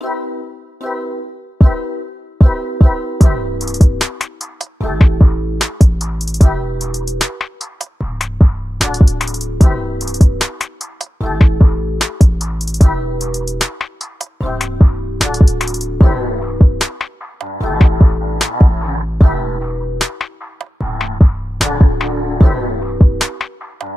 you